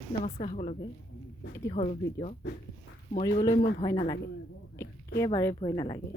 নমস্কাৰ সকলোকে এটি সৰু ভিডিঅ' মৰিবলৈ মোৰ ভয় নালাগে একেবাৰে ভয় নালাগে।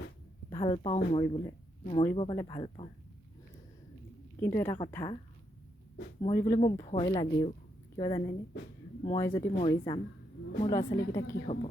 ভাল পাওঁ মৰিবলৈ মৰিব পালে ভাল পাওঁ। কিন্তু এটা কথা মৰিবলৈ মোৰ ভয় লাগেও কিয় জানেনে? মই যদি মৰি যাম মোৰ ল'ৰা ছোৱালীকেইটা কি হ'ব?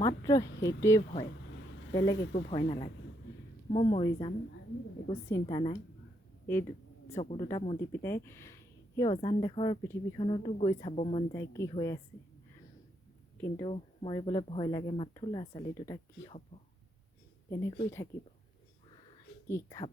মাত্ৰ সেইটোৱে ভয় বেলেগ একো ভয় নালাগে। মই মৰি যাম একো চিন্তা নাই। এই চকু দুটা মুদি পিনে সেই অজান দেশৰ পৃথিৱীখনতো গৈ চাব মন যায় কি হৈ আছে। কিন্তু মৰিবলৈ ভয় লাগে মাথো ল'ৰা ছোৱালী দুটা কি হ'ব? কেনেকৈ থাকিব? কি খাব?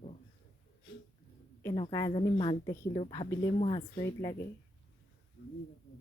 এনেকুৱা এজনী মাক দেখিলোঁ ভাবিলেই মোৰ আচৰিত লাগে।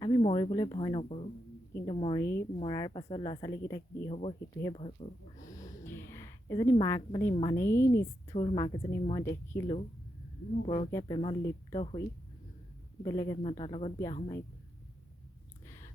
আমি মৰিবলৈ ভয় নকৰোঁ কিন্তু মৰি মৰাৰ পাছত ল'ৰা ছোৱালীকেইটা কি হ'ব সেইটোহে ভয় কৰোঁ। এজনী মাক মানে ইমানেই নিষ্ঠুৰ মাক এজনী মই দেখিলোঁ। পৰকীয়া প্ৰেমত লিপ্ত হৈ বেলেগ এজনৰ লগত বিয়া সোমাই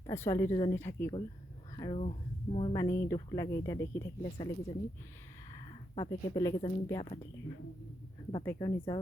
তাৰ ছোৱালী দুজনী থাকি গ'ল আৰু মোৰ ইমানেই দুখ লাগে এতিয়া দেখি থাকিলে ছোৱালীকেইজনী। বাপেকে বেলেগ এজনী বিয়া পাতিলে। বাপেকৰ নিজৰ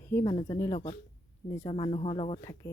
সেই মানুহজনীৰ লগত নিজৰ মানুহৰ লগত থাকে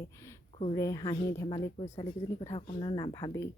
ঘূৰে হাঁহি ধেমালি কৰি ছোৱালীকেইজনীৰ কথা অকণমান নাভাবেই।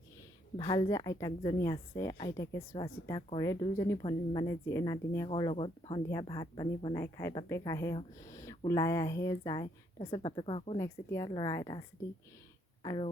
ভাল যে আইতাকজনী আছে আইতাকে চোৱা চিতা কৰে। দুয়োজনী মানে নাতিনীয়েকৰ লগত সন্ধিয়া ভাত পানী বনাই খাই বাপেক আহে ওলাই আহে যায়। তাৰপিছত বাপেকৰ আকৌ নেক্সট এতিয়া ল'ৰা এটা আছিলেই আৰু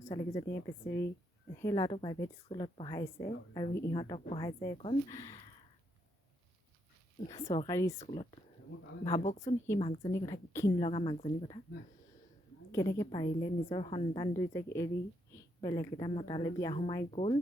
ছোৱালীকেইজনীয়ে বেচেৰি সেই ল'ৰাটোক প্ৰাইভেট স্কুলত পঢ়াইছে আৰু ইহঁতক পঢ়াইছে এখন চৰকাৰী স্কুলত ভাবকচোন সেই মাকজনীৰ কথা ঘিণ লগা মাকজনীৰ কথা। কেনেকৈ পাৰিলে নিজৰ সন্তান দুইটাক এৰি বেলেগ এটা মতালৈ বিয়া সোমাই গ'ল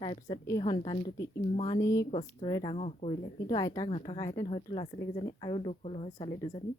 তাৰপিছত এই সন্তান দুটি ইমানেই কষ্টৰে ডাঙৰ কৰিলে। কিন্তু আইতাক নথকাহেঁতেন হয়তো ল'ৰা ছোৱালীকেইজনী আৰু দুখ হ'ল হয় ছোৱালী দুজনী।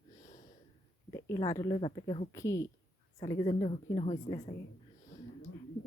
এতিয়া এই ল'ৰাটোলৈ বাপেকে সুখী ছোৱালীকেইজনীতো সুখী নহৈছিলে চাগে।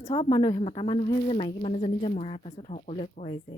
চব মানুহে মতা মানুহে যে মাইকী মানুহজনী যে মৰাৰ পাছত সকলোৱে কয় যে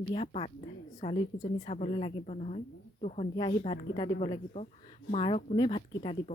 বিয়া পাত ছোৱালীকেইজনী চাবলৈ লাগিব নহয়। তোৰ সন্ধিয়া আহি ভাতকেইটা দিব লাগিব। মাৰক কোনে ভাতকেইটা দিব?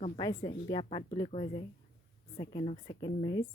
গম পাইছে? বিয়া পাত বুলি কয় যে ছেকেণ্ড ছেকেণ্ড মেৰেজ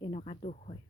এনেকুৱা দুখ হয়।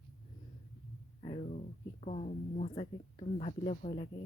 আৰু কি কওঁ মোৰ চাগে একদম ভাবিলে ভয় লাগে।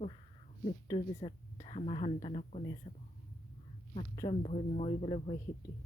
উফ মৃত্যুৰ পিছত আমাৰ সন্তানক কোনে চাব? মাত্ৰ ভয় মৰিবলৈ ভয় সেইটোৱে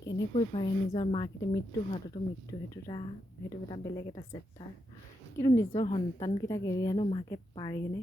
কেনেকৈ পাৰে নিজৰ মাকহঁতে মৃত্যু হোৱাটোতো মৃত্যু সেইটো এটা সেইটো এটা বেলেগ এটা চেপ্টাৰ কিন্তু নিজৰ সন্তানকেইটাক এৰিয়ানো মাকে পাৰেনে?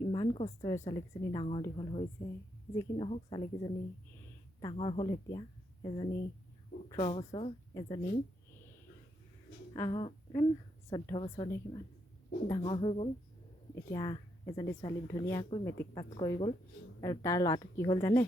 ইমান কষ্টৰে ছোৱালীকেইজনী ডাঙৰ দীঘল হৈছে। যি কি নহওক ছোৱালীকেইজনী ডাঙৰ হ'ল এতিয়া এজনী ওঠৰ বছৰ এজনী চৈধ্য বছৰ নে কিমান ডাঙৰ হৈ গ'ল। এতিয়া এজনী ছোৱালী ধুনীয়াকৈ মেট্ৰিক পাছ কৰি গ'ল আৰু তাৰ ল'ৰাটো কি হ'ল জানে?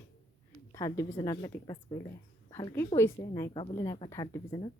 থাৰ্ড ডিভিজনত মেট্ৰিক পাছ কৰিলে। ভালকেই কৰিছে নাই কৰা বুলি নাই কৰা থাৰ্ড ডিভিজনত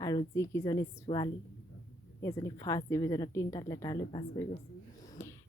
আৰু যিকেইজনী ছোৱালী এজনী ফাৰ্ষ্ট ডিভিজনত তিনিটাত লেটাৰ লৈ পাছ কৰি গৈছে।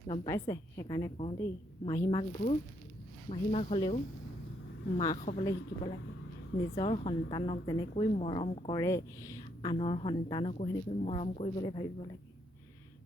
গম পাইছে? সেইকাৰণে কওঁ দেই মাহী মাকবোৰ মাহী মাক হ'লেও মাক হ'বলৈ শিকিব লাগে। নিজৰ সন্তানক যেনেকৈ মৰম কৰে আনৰ সন্তানকো সেনেকৈ মৰম কৰিবলৈ ভাবিব লাগে।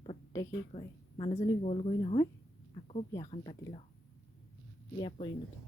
প্ৰত্যেকেই কয় মানুহজনী গ'লগৈ নহয় আকৌ বিয়াখন পাতি লওঁ। বিয়া পৰিণতি।